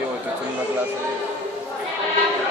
positivo di tutta una classe.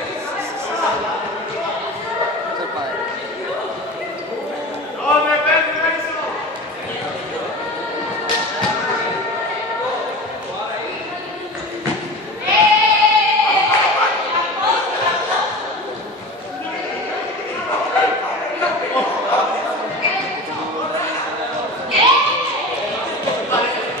Bye.